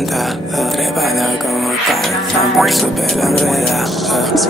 adelantado Trepando como Tarzan por su pelo enredado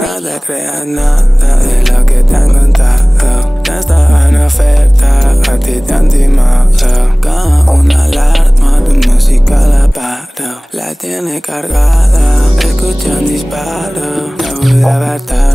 No te creas nada de lo que te han contado No estaba en oferta, a ti te han timado Como una alarma, tu música la paro La tiene cargada, escucha un disparo. No pude apartar,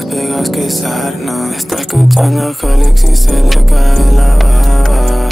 más pegados que sarna. Está escuchando Holix y se le cae la baba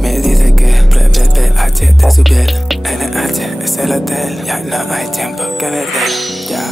me dice que pruebe pH de su piel. NH es el hotel, ya no hay tiempo que perder. Ya,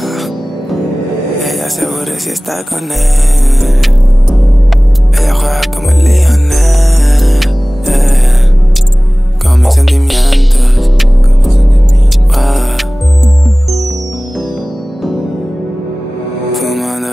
ella se aburre si está con él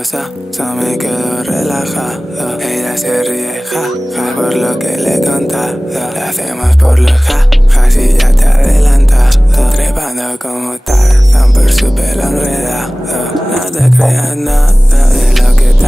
Fumando sa, sa me quedo relajado. Ella se ríe, ja, ja Por lo que le he contado. Le hacemos por los ja, ja Si ya te he adelantado Trepando como Tarzan por su pelo enredado. No te creas nada de lo que te